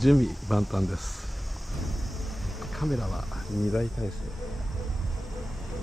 準備万端です。カメラは2台体制。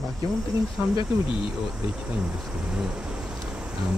まあ基本的に 300mm をでいきたいんですけどもあの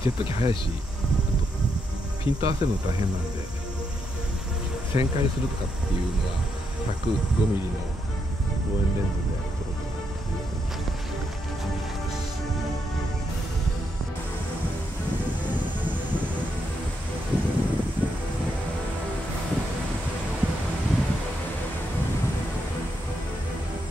ジェット機速いしあとピント合わせるの大変なんで旋回するとかっていうのは 105mm の望遠レンズでやってると